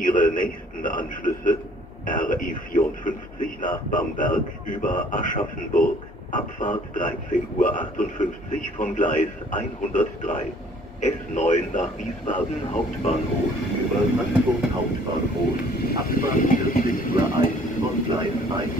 Ihre nächsten Anschlüsse RE 54 nach Bamberg über Aschaffenburg, Abfahrt 13.58 Uhr von Gleis 103. S9 nach Wiesbaden Hauptbahnhof über Frankfurt Hauptbahnhof, Abfahrt 14.01 Uhr von Gleis 1.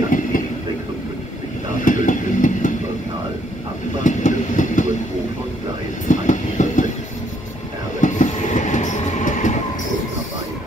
R56 nach Schöten, Portal, Abfahrt 14.02 Uhr von Gleis 106.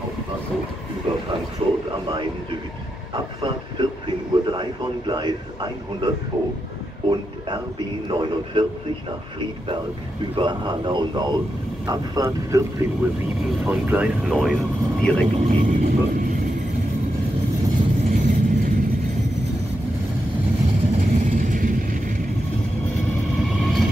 Hauptbahnhof über Frankfurt am Main Süd, Abfahrt 14.03 Uhr von Gleis 102 und RB 49 nach Friedberg über Hanau Nord, Abfahrt 14.07 Uhr von Gleis 9 direkt gegenüber.